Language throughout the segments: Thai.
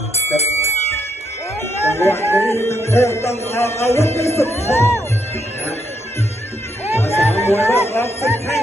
จังหวะนี้ทั้งคู่ต้องเอาอาวุธที่สุดคมนะสาษมวยว่บเราสุดแข่ง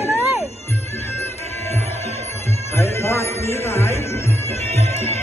ใครพลาดหนีหาย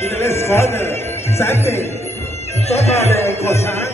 อินเดอร์เน็คอร์เนอร์แซนติงก็มาเร็วขอช้าง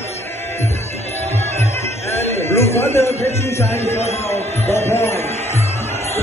ลูกคอร์เดอร์เพชรชีชัยก็เอาบอลพอ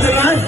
จะไลฟ์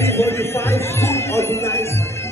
1945 School Organized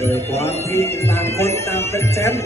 đội bóng thi tàn quân tam tấn chém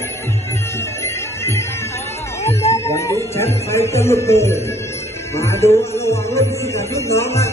vẫn bị chém phải cho lực mà đồ là hoàng lên đi cả nước nó mà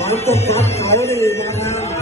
bóng tập bóng cháu đi bóng nam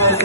và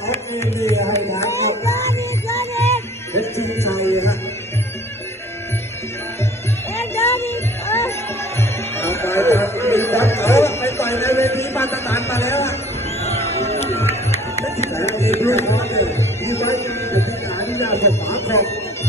tập đi hay đá học rất chung thầy hả เอาไปครับมีความเขาไปต่อยในเวทีมาตรฐานมาแล้วอะแต่ในรุ่นน้องเนี่ยมีไว้เป็นพิการที่น่าสงสารของ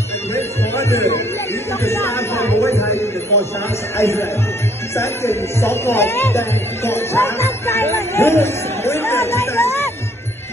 เป็นเพชรคอร์เดอร์นี่คือสตาร์ของมวยไทยเดอะกอช้างไอแลนด์แสนเก่งสองกอดแดงเกาะต้อช้างงตั้งใจก่อน Who เลย is เออ winner ได้เลย today?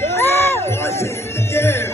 เออ Watching the game. เออนั่นแหละ